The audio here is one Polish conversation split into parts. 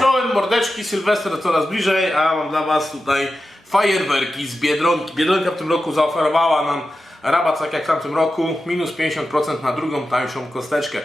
Czołem mordeczki, Sylwester coraz bliżej, a mam dla Was tutaj fajerwerki z Biedronki. Biedronka w tym roku zaoferowała nam rabat, tak jak w tamtym roku, minus 50% na drugą tańszą kosteczkę.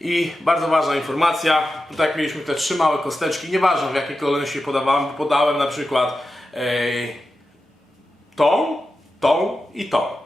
I bardzo ważna informacja, tutaj mieliśmy te trzy małe kosteczki, nieważne w jakiej kolejności podawałem, podałem na przykład tą, tą i tą.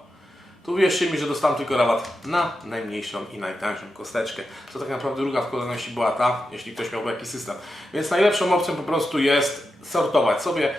To uwierzcie mi, że dostałem tylko rabat na najmniejszą i najtańszą kosteczkę. Co tak naprawdę druga w kolejności była ta, jeśli ktoś miałby jakiś system. Więc najlepszą opcją po prostu jest sortować sobie,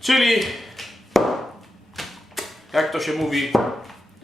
czyli jak to się mówi,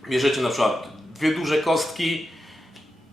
bierzecie na przykład dwie duże kostki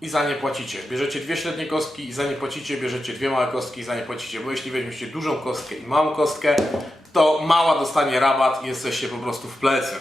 i za nie płacicie. Bierzecie dwie średnie kostki i za nie płacicie, bierzecie dwie małe kostki i za nie płacicie. Bo jeśli weźmiecie dużą kostkę i małą kostkę, to mała dostanie rabat i jesteście po prostu w plecy.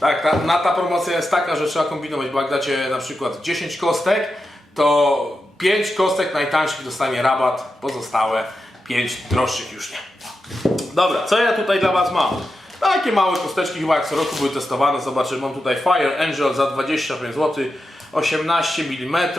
Tak, ta, na ta promocja jest taka, że trzeba kombinować, bo jak dacie na przykład 10 kostek, to 5 kostek najtańszych dostanie rabat, pozostałe 5 droższych już nie. Dobra, co ja tutaj dla Was mam? Takie małe kosteczki chyba jak co roku były testowane. Zobaczymy, mam tutaj Fire Angel za 25 zł, 18 mm,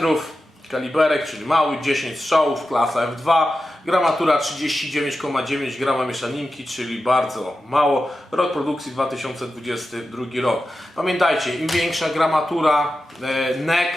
kaliberek, czyli mały, 10 strzałów, klasa F2, gramatura 39,9 grama mieszaninki, czyli bardzo mało. Rok produkcji 2022 rok. Pamiętajcie, im większa gramatura e, NEC,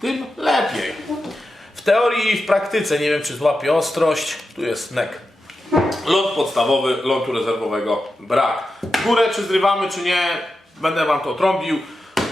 tym lepiej. W teorii i w praktyce, nie wiem czy złapie ostrość, tu jest NEC. Ląd podstawowy, lądu rezerwowego brak. Górę czy zrywamy, czy nie, będę Wam to trąbił.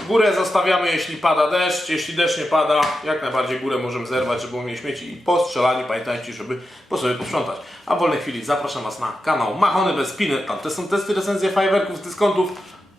Górę zostawiamy, jeśli pada deszcz. Jeśli deszcz nie pada, jak najbardziej górę możemy zerwać, żeby umieć śmieci. I po strzelaniu pamiętajcie, żeby po sobie posprzątać. A w wolnej chwili zapraszam Was na kanał Machony bez spiny. Tam te są testy, recenzje fajerwerków dyskontów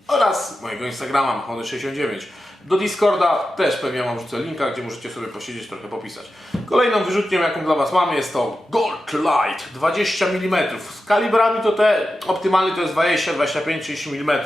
oraz mojego Instagrama Machony69. Do Discorda też pewnie Wam wrzucę linka, gdzie możecie sobie posiedzieć, trochę popisać. Kolejną wyrzutnią, jaką dla Was mamy, jest to Gold Light 20 mm. Z kalibrami to te optymalne to jest 20, 25, 30 mm,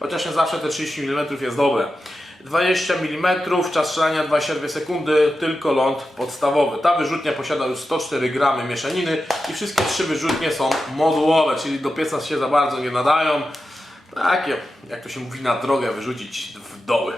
chociaż nie zawsze te 30 mm jest dobre. 20 mm, czas strzelania 22 sekundy, tylko ląd podstawowy. Ta wyrzutnia posiada już 104 gramy mieszaniny i wszystkie trzy wyrzutnie są modułowe, czyli do pieca się za bardzo nie nadają. Takie, jak to się mówi, na drogę wyrzucić w doły.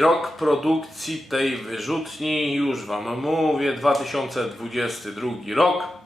Rok produkcji tej wyrzutni, już Wam mówię, 2022 rok.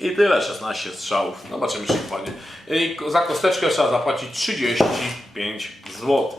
I tyle, 16 strzałów. Zobaczymy szybko. I za kosteczkę trzeba zapłacić 35 zł.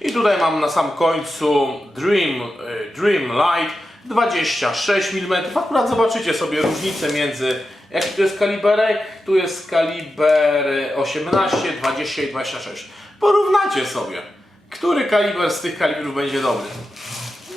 I tutaj mam na sam końcu Dream, e, Dream Light 26 mm. Akurat zobaczycie sobie różnicę między jaki to jest kaliberek. Tu jest kaliber 18, 20 i 26. Porównacie sobie, który kaliber z tych kalibrów będzie dobry.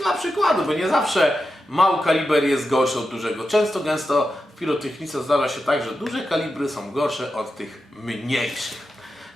Dla przykładu, bo nie zawsze mały kaliber jest gorszy od dużego. Często, gęsto w pirotechnice zdarza się tak, że duże kalibry są gorsze od tych mniejszych.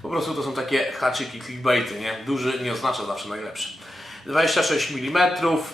Po prostu to są takie haczyki clickbaity, nie? Duży nie oznacza zawsze najlepszy. 26 mm,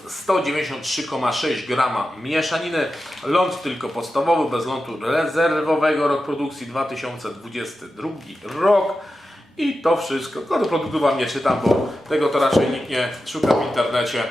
193,6 grama mieszaniny, ląd tylko podstawowy, bez lądu rezerwowego, rok produkcji 2022 rok. I to wszystko. Kodu produktu Wam nie czytam, bo tego to raczej nikt nie szuka w internecie.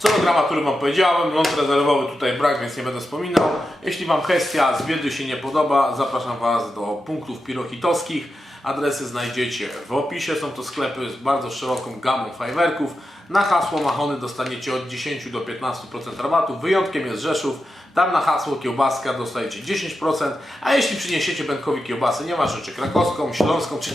Co do gramatury Wam powiedziałem, ląd rezerwowy tutaj brak, więc nie będę wspominał. Jeśli Wam kwestia z biedy się nie podoba, zapraszam Was do punktów pirochitowskich. Adresy znajdziecie w opisie. Są to sklepy z bardzo szeroką gamą fajwerków. Na hasło Machony dostaniecie od 10 do 15% rabatu. Wyjątkiem jest Rzeszów. Tam na hasło kiełbaska dostajecie 10%, a jeśli przyniesiecie Benkowi kiełbasę, nieważne czy krakowską, śląską, czy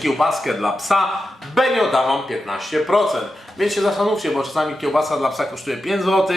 kiełbaskę dla psa, Benio da Wam 15%. Więc się zastanówcie, bo czasami kiełbasa dla psa kosztuje 5 zł,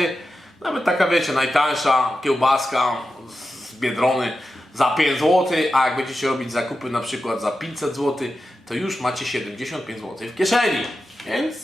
nawet taka wiecie, najtańsza kiełbaska z Biedrony za 5 zł, a jak będziecie robić zakupy na przykład za 500 zł, to już macie 75 zł w kieszeni. Więc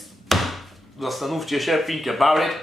zastanówcie się, think about it.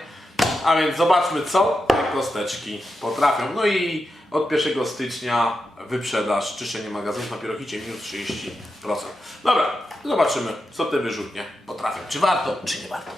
A więc zobaczmy, co te kosteczki potrafią. No i od 1 stycznia wyprzedaż, czyszczenie magazynów na Pirochicie minus 30%. Dobra, zobaczymy, co te wyrzutnie potrafią. Czy warto, czy nie warto.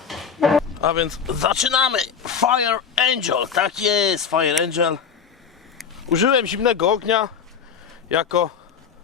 A więc zaczynamy! Fire Angel, tak jest, Fire Angel. Użyłem zimnego ognia jako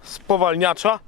spowalniacza,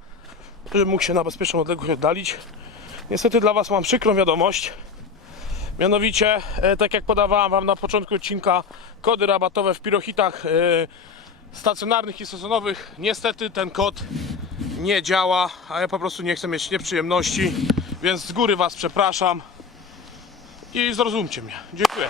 żeby mógł się na bezpieczną odległość oddalić. Niestety dla Was mam przykrą wiadomość. Mianowicie, e, tak jak podawałem Wam na początku odcinka, kody rabatowe w pirochitach e, stacjonarnych i sezonowych, niestety ten kod nie działa, a ja po prostu nie chcę mieć nieprzyjemności, więc z góry Was przepraszam i zrozumcie mnie. Dziękuję.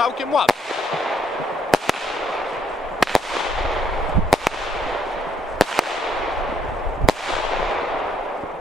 Całkiem ładna.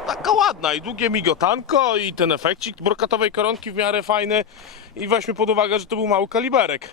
Taka ładna i długie migotanko i ten efekcik brokatowej koronki w miarę fajny i weźmy pod uwagę, że to był mały kaliberek.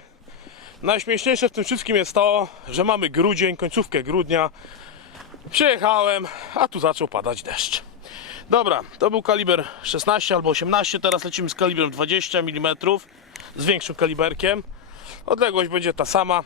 Najśmieszniejsze w tym wszystkim jest to, że mamy grudzień, końcówkę grudnia. Przyjechałem, a tu zaczął padać deszcz. Dobra, to był kaliber 16 albo 18, teraz lecimy z kalibrem 20 mm, z większym kaliberkiem. Odległość będzie ta sama.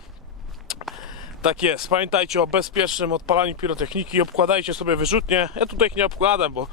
Tak jest, pamiętajcie o bezpiecznym odpalaniu pirotechniki, obkładajcie sobie wyrzutnie. Ja tutaj ich nie obkładam, bo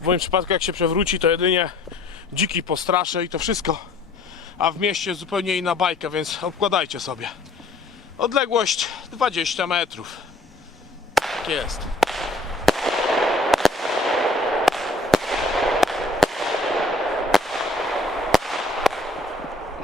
w moim przypadku jak się przewróci, to jedynie dziki postraszę i to wszystko. A w mieście zupełnie inna bajka, więc obkładajcie sobie. Odległość 20 metrów. Tak jest.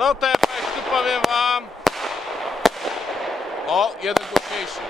No te efekty powiem wam. O, jeden głośniejszy.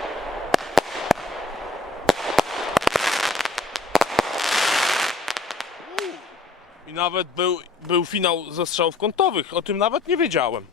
I nawet był, był finał ze strzałów kątowych. O tym nawet nie wiedziałem.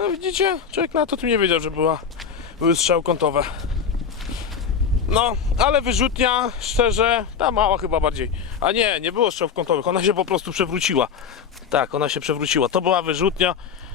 No widzicie? Człowiek na to tu nie wiedział, że była, były strzały kątowe. No, ale wyrzutnia, szczerze, ta mała chyba bardziej. A nie, nie było strzałów kątowych, ona się po prostu przewróciła. Tak, ona się przewróciła. To była wyrzutnia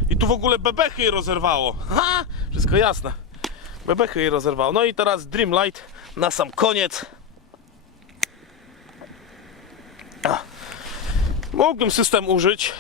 i tu w ogóle bebechy jej rozerwało. Ha! Wszystko jasne. Bebechy jej rozerwało. No i teraz Dreamlight na sam koniec. Mógłbym system użyć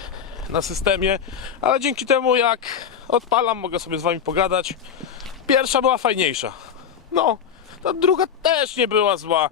na systemie, ale dzięki temu jak odpalam, mogę sobie z wami pogadać. Pierwsza była fajniejsza. No, ta druga też nie była zła.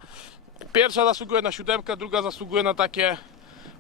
Pierwsza zasługuje na siódemkę, druga zasługuje na takie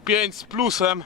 5 z plusem.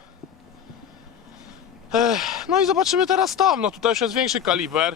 Ech, no i zobaczymy teraz tam. No tutaj już jest większy kaliber,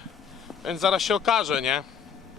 więc zaraz się okaże, nie?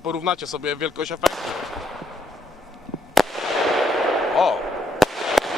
Porównacie sobie wielkość efektu. O!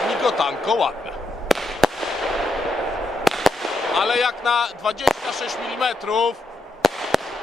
Migotanko ładne. Ale jak na 26 mm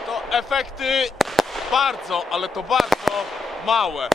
to efekty bardzo, ale to bardzo małe.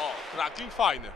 O, cracking fajny.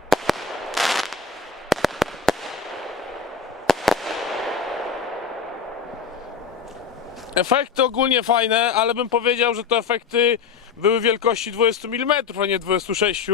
Efekty ogólnie fajne, ale bym powiedział, że to efekty były wielkości 20 mm, a nie 26.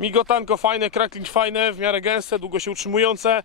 Migotanko fajne, crackling fajne, w miarę gęste, długo się utrzymujące,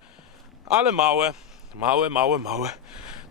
ale małe, małe, małe, małe.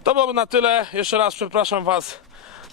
To byłoby na tyle. Jeszcze raz przepraszam Was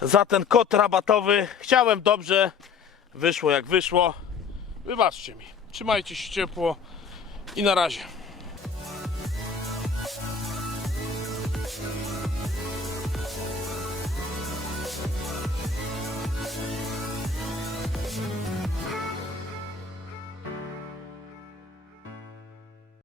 za ten kod rabatowy. Chciałem dobrze, wyszło jak wyszło. Wybaczcie mi. Trzymajcie się ciepło i na razie.